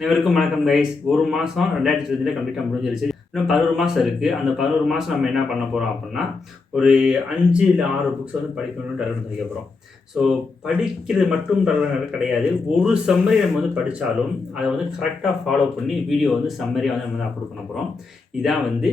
அனைவருக்கும் வணக்கம் கைஸ் ஒரு மாதம் ரெண்டாயிரத்தி இருபதில் கம்ப்ளீட்டாக முடிஞ்சிருச்சு. இன்னும் பதினோரு மாதம் இருக்குது அந்த பதினோரு மாதம் நம்ம என்ன பண்ண போகிறோம் அப்படின்னா ஒரு அஞ்சு இல்லை ஆறு புக்ஸ் வந்து படிக்கணும்னு டார்கெட் பண்ணிக்க போகிறோம் ஸோ படிக்கிறது மட்டும் டார்கெட் கிடையாது. ஒரு சம்மரி நம்ம வந்து படித்தாலும் அதை வந்து கரெக்டாக ஃபாலோ பண்ணி வீடியோ வந்து சம்மரியாக வந்து நம்ம வந்து அப்லோட் பண்ண போகிறோம் இதான் வந்து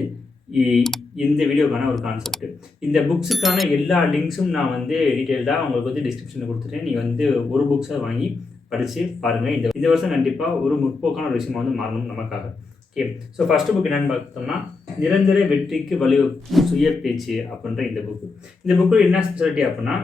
இ- இந்த வீடியோக்கான ஒரு கான்செப்ட் இந்த புக்ஸுக்கான எல்லா லிங்க்ஸும் நான் வந்து டீட்டெயில்டாக உங்களுக்கு வந்து டிஸ்கிரிப்ஷனில் கொடுத்துட்டேன். நீங்கள் வந்து ஒரு புக்ஸை வாங்கி படித்து பாருங்கள் இந்த இந்த வருஷம் கண்டிப்பாக ஒரு முற்போக்கான ஒரு விஷயமா வந்து மாறணும் நமக்காக. ஓகே ஸோ ஃபஸ்ட்டு புக் என்னென்னு பார்த்தோம்னா நிரந்தர வெற்றிக்கு வழிவகுக்கும் சுய பேச்சு அப்படின்ற இந்த புக்கு இந்த புக்கில் என்ன ஸ்பெஷாலிட்டி அப்படின்னா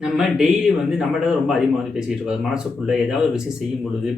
நம்ம டெய்லி வந்து நம்மகிட்ட ரொம்ப அதிகமாக வந்து பேசிகிட்டு இருக்கோம். மனசுக்குள்ளே ஏதாவது ஒரு விஷயம் செய்யும் பொழுது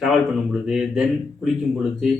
ட்ராவல் பண்ணும் பொழுது தென் குளிக்கும் பொழுது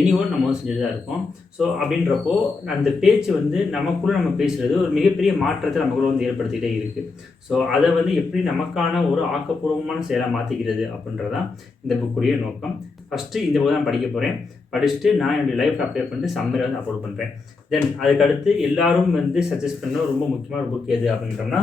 எனி ஒன் நம்ம வந்து செஞ்சுட்டு தான் இருக்கோம். ஸோ அப்படின்றப்போ அந்த பேச்சு வந்து நமக்குள்ளே நம்ம பேசுகிறது ஒரு மிகப்பெரிய மாற்றத்தை நமக்குள்ள வந்து ஏற்படுத்திக்கிட்டே இருக்குது ஸோ அதை வந்து எப்படி நமக்கான ஒரு ஆக்கப்பூர்வமான செயலாக மாற்றிக்கிறது அப்படின்றதான் இந்த புக்குடைய நோக்கம். ஃபஸ்ட்டு இந்த புக் தான் படிக்க போகிறேன் படிச்சுட்டு நான் என்னுடைய லைஃப் அப்ளை பண்ணிட்டு சம்மரை வந்து அப்லோட் பண்ணுறேன் தென் அதுக்கடுத்து எல்லாரும் வந்து சஜஸ்ட் பண்ண ரொம்ப முக்கியமான புக் எது அப்படின்றோம்னா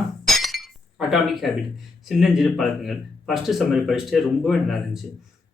அட்டாமிக் ஹேபிட் சின்னஞ்சிறு பழக்கங்கள். ஃபஸ்ட்டு சம்மரி படிச்சுட்டு ரொம்பவே நல்லா இருந்துச்சு.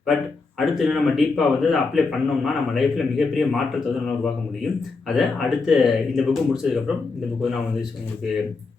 பட் அடுத்து நம்ம டீப்பாக வந்து அதை அப்ளை பண்ணோம்னா நம்ம லைஃப்பில் மிகப்பெரிய மாற்றத்தை வந்து நம்ம உருவாக்க முடியும். அதை அடுத்த இந்த புக்கு முடிச்சதுக்கப்புறம் இந்த புக்கு நான் வந்து உங்களுக்கு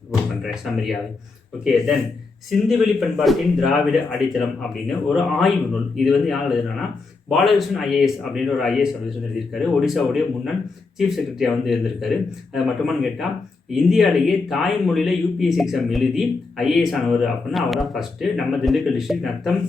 அப்லோட் பண்ணுறேன் சமரியாவே ஓகே தென் சிந்துவெளி பண்பாட்டின் திராவிட அடித்தளம் அப்படின்னு ஒரு ஆய்வு நூல். இது வந்து யார் எழுதுனா பாலகிருஷ்ணன் ஐஏஎஸ் அப்படின்னு ஒரு ஐஏஎஸ் ஆஃபீஸர் எழுதியிருக்காரு. ஒடிசாவுடைய முன்னாள் சீஃப் செக்ரட்டரியாக வந்து இருந்திருக்காரு. அது மட்டுமான்னு கேட்டால் இந்தியாவிலேயே தாய்மொழியில் யூபிஎஸ்சி எக்ஸாம் எழுதி ஐஏஎஸ் ஆனவர் அப்படின்னா அவர் தான் ஃபஸ்ட்டு நம்ம திண்டுக்கல் டிஸ்ட்ரிக்ட் நத்தம்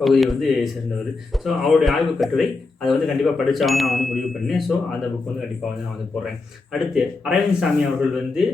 பகுதியை வந்து சேர்ந்தவர். ஸோ அவருடைய ஆய்வு கட்டுரை அதை வந்து கண்டிப்பாக படித்தாலும் நான் வந்து முடிவு பண்ணேன் ஸோ அந்த புக் வந்து கண்டிப்பாக வந்து நான் வந்து போடுறேன். அடுத்து அரவிந்த் சாமி அவர்கள் வந்து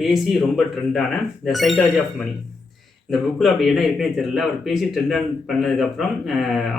பேசி ரொம்ப ட்ரெண்டான த சைக்காலஜி ஆஃப் மணி இந்த புக்கில் அப்படி என்ன இருக்குன்னு தெரியல. அவர் பேசி ட்ரெண்ட் பண்ணதுக்கப்புறம்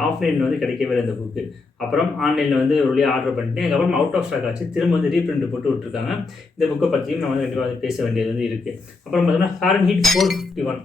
ஆஃப்லைனில் வந்து கிடைக்கவே இல்லை இந்த புக்கு அப்புறம் ஆன்லைனில் வந்து ஒரு வழியாக ஆர்டர் பண்ணிட்டேன் அதுக்கப்புறம் அவுட் ஆஃப் ஸ்டாக் ஆச்சு திரும்ப வந்து ரீப்ரிண்ட் போட்டு விட்டுருக்காங்க. இந்த புக்கை பற்றியும் நான் வந்து கண்டிப்பாக பேச வேண்டியது வந்து இருக்குது அப்புறம் பார்த்தோம்னா ஃபாரன் ஹீட் ஃபோர் ஃபிஃப்டி ஒன்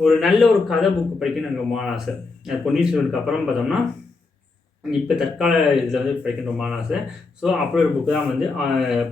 ஒரு நல்ல ஒரு கதை புக்கு படிக்கணும்னு எனக்கு ரொம்ப ஆசை. பொன்னியின் செல்வனுக்கு அப்புறம் பார்த்தோம்னா இப்போ தற்கால இதில் வந்து படிக்கணும் ரொம்ப ஆசை. ஸோ அப்படி ஒரு புக்கு தான் வந்து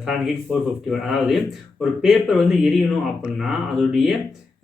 ஃபேரன்ஹீட் ஃபோர் ஃபிஃப்டி ஒன் அதாவது ஒரு பேப்பர் வந்து எரியணும் அப்படின்னா அதோடைய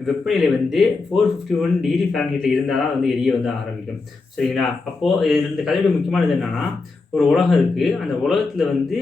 வெப்பநிலை வந்து ஃபோர் ஃபிஃப்டி ஒன் டிகிரி ஃபேரன்ஹீட்டில் இருந்தால் தான் வந்து எரிய வந்து ஆரம்பிக்கும். சரிங்களா? அப்போது இது இந்த கதையோட முக்கியமானது என்னென்னா ஒரு உலகம் இருக்குது அந்த உலகத்தில் வந்து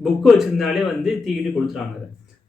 புக்கு வச்சுருந்தாலே வந்து தீக்கிட்டு கொடுத்துருவாங்க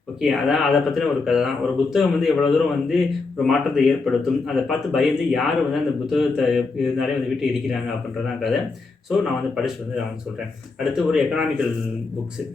ஓகே அதான் அதை பற்றின ஒரு கதை தான். ஒரு புத்தகம் வந்து எவ்வளோ தூரம் வந்து ஒரு மாற்றத்தை ஏற்படுத்தும் அதை பார்த்து பயந்து யார் வந்து அந்த புத்தகத்தை இருந்தாலே வந்து வீட்டு இருக்கிறாங்க அப்படின்றதான் கதை. ஸோ நான் வந்து படிச்சுட்டு வந்து நான் வந்து சொல்கிறேன் அடுத்து ஒரு எக்கனாமிக்கல் புக்ஸு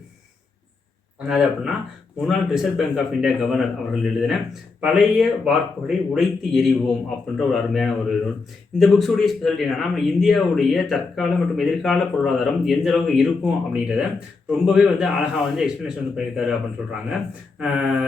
அதாவது அப்படின்னா முன்னாள் reserve bank of India governor அவர்கள் எழுதின பழைய வார்ப்புகளை உடைத்து எறிவோம் அப்படின்ற ஒரு அருமையான ஒரு நூல். இந்த புக்ஸுடைய ஸ்பெஷாலிட்டி என்னன்னா நம்ம இந்தியாவுடைய தற்கால மற்றும் எதிர்கால பொருளாதாரம் எந்த அளவுக்கு இருக்கும் அப்படின்றத ரொம்பவே வந்து அழகாக வந்து எக்ஸ்பிளனேஷன் வந்து பண்ணியிருக்காரு அப்படின்னு சொல்கிறாங்க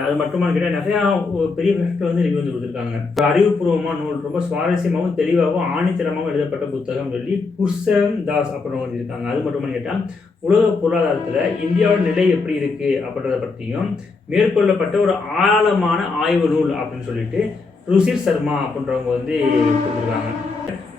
அது மட்டுமானு கேட்டால் நிறையா பெரிய ஃபேக்டர் வந்து ரிவ்யூ வந்து கொடுத்துருக்காங்க. ஒரு அறிவுபூர்வமான நூல் ரொம்ப சுவாரஸ்யமாகவும் தெளிவாகவும் ஆணித்தரமாகவும் எழுதப்பட்ட புத்தகம் சொல்லி புர்சன் தாஸ் அப்படின்னு எழுதியிருக்காங்க. அது மட்டுமானு கேட்டால் உலக பொருளாதாரத்தில் இந்தியாவோட நிலை எப்படி இருக்குது அப்படின்றத பற்றியும் மேற்கொள்ளப்பட்ட ஒரு ஆழமான ஆய்வு நூல் அப்படின்னு சொல்லிட்டு ருசிர் சர்மா அப்படின்றவங்க வந்து கொடுத்துருக்காங்க.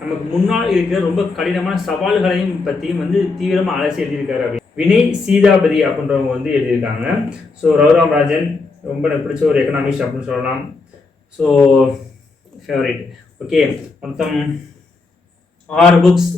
நமக்கு முன்னால் இருக்கிற ரொம்ப கடினமான சவால்களையும் பற்றியும் வந்து தீவிரமாக அலசி எழுதியிருக்காரு அப்படி வினய் சீதாபதி அப்படின்றவங்க வந்து எழுதியிருக்காங்க. ஸோ ரவுராம் ராஜன் ரொம்ப எனக்கு பிடிச்ச ஒரு எக்கனாமிக்ஸ் அப்படின்னு சொல்லலாம். ஸோ ஃபேவரேட் ஓகே மொத்தம் ஆறு புக்ஸ்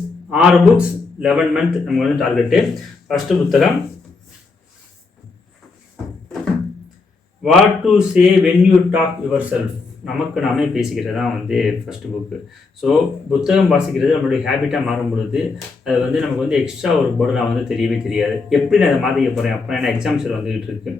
ஆறு புக்ஸ் லெவன் மந்த் நமக்கு வந்து டார்கெட்டு ஃபஸ்ட்டு புத்தகம் what to say when you talk yourself நமக்கு நாமே பேசிக்கிறது தான் வந்து ஃபஸ்ட்டு புக்கு ஸோ புத்தகம் வாசிக்கிறது நம்மளுடைய ஹேபிட்டாக மாறும் பொழுது அது வந்து நமக்கு வந்து எக்ஸ்ட்ரா ஒரு பர்டனாக வந்து தெரியவே தெரியாது. எப்படி நான் அதை மாற்றிக்க போகிறேன் அப்புறம் என்ன எக்ஸாம்ஸ் வந்துகிட்டு இருக்கு.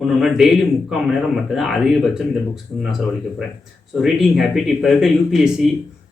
ஒன்று ஒன்று டெய்லி முக்கால் மணி நேரம் மட்டும்தான் அதிகபட்சம் இந்த புக்ஸ் வந்து நான் செலவழிக்க போகிறேன் ஸோ ரீடிங் ஹேபிட் இப்போ இருக்க யூபிஎஸ்சி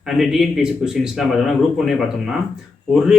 அண்ட் டிஎன்பிஎஸ்சி கொஸ்டின்ஸ்லாம் பார்த்தோம்னா குரூப் ஒன்றே பார்த்தோம்னா ஒரு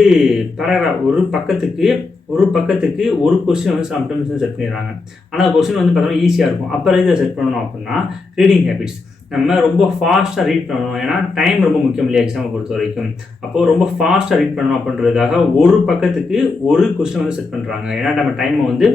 பேராகிராஃப் ஒரு பக்கத்துக்கு ஒரு பக்கத்துக்கு ஒரு கொஸ்டின் வந்து சம்டைம்ஸ் வந்து செட் பண்ணிடுறாங்க. ஆனால் அந்த கொஸ்டின் வந்து பார்த்தோம்னா ஈஸியாக இருக்கும். அப்போ இதை செட் பண்ணணும் அப்படின்னா ரீடிங் ஹேபிட்ஸ் நம்ம ரொம்ப ஃபாஸ்ட்டாக ரீட் பண்ணணும். ஏன்னா டைம் ரொம்ப முக்கியம் இல்லையா எக்ஸாமை பொறுத்த வரைக்கும். அப்போது ரொம்ப ஃபாஸ்ட்டாக ரீட் பண்ணணும் அப்படின்றதுக்காக ஒரு பக்கத்துக்கு ஒரு கொஸ்டின் வந்து செட் பண்ணுறாங்க ஏன்னா நம்ம டைமை வந்து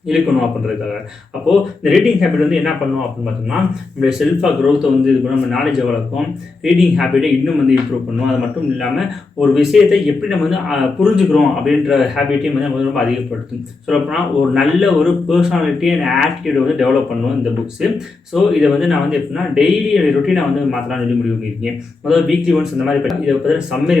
இருக்கணும் அப்படின்றதுக்காக. அப்போது இந்த ரீடிங் ஹேபிட் வந்து என்ன பண்ணும் அப்படின்னு பார்த்தோம்னா நம்மளுடைய செல்ஃபாக க்ரோத்தை வந்து இது பண்ண நம்ம நாலேஜை வளர்க்கும். ரீடிங் ஹேபிட்டை இன்னும் வந்து இம்ப்ரூவ் பண்ணும். அது மட்டும் இல்லாமல் ஒரு விஷயத்தை எப்படி நம்ம வந்து புரிஞ்சுக்கிறோம் அப்படின்ற ஹேபிட்டையும் வந்து நம்ம ரொம்ப அதிகப்படுத்தும். சொல்லப்போனால் ஒரு நல்ல ஒரு பர்சனாலிட்டி அண்ட் ஆட்டிடியூட் வந்து டெவலப் பண்ணும் இந்த புக்ஸு ஸோ இதை வந்து நான் வந்து எப்படின்னா டெய்லி ரொட்டீனை வந்து மாற்றலாம் சொல்லி முடிவு பண்ணியிருக்கேன். முதல்ல வீக்லி ஒன்ஸ் இந்த மாதிரி இதை பற்றி சம்மரி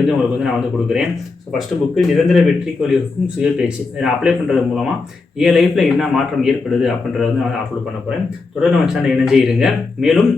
வந்து உங்களுக்கு வந்து நான் வந்து கொடுக்குறேன். ஸோ ஃபஸ்ட்டு புக்கு நிரந்தர வெற்றி கோலிக்கும் சுய பேச்சு இதை அப்ளை பண்ணுறது மூலமாக என் லைஃப்பில் என்ன மாற்றம் ஏற்படுது அப்படின்றத வந்து நான் அப்லோட் பண்ண போகிறேன் தொடர்ந்து நம்ம சேனல் இணைஞ்சே இருங்க. மேலும்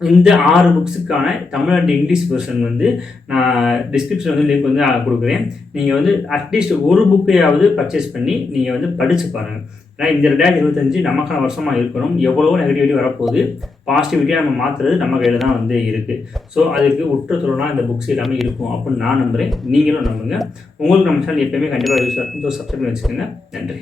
இந்த ஆறு புக்ஸுக்கான தமிழ் அண்ட் இங்கிலீஷ் வெர்ஷன் வந்து நான் டிஸ்கிரிப்ஷன் வந்து லிங்க் வந்து கொடுக்குறேன். நீங்கள் வந்து அட்லீஸ்ட் ஒரு புக்கையாவது பர்ச்சேஸ் பண்ணி நீங்கள் வந்து படித்து பாருங்கள் ஏன்னா இந்த ரெண்டாயிரத்தி இருபத்தஞ்சு நமக்கான வருஷமாக இருக்கணும். எவ்வளோ நெகட்டிவிட்டி வரப்போகுது. பாசிட்டிவிட்டியாக நம்ம மாற்றுறது நம்ம கையில் தான் வந்து இருக்குது ஸோ அதுக்கு உற்றத்துறனா இந்த புக்ஸ் எல்லாமே இருக்கும் அப்படின்னு நான் நம்புகிறேன் நீங்களும் நம்புங்க. உங்களுக்கு நம்ம சேனல் எப்பயுமே கண்டிப்பாக யூஸ் இருக்கும். ஸோ சப்ஸ்கிரைப் பண்ணி வச்சுக்கோங்க. நன்றி.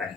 பாய்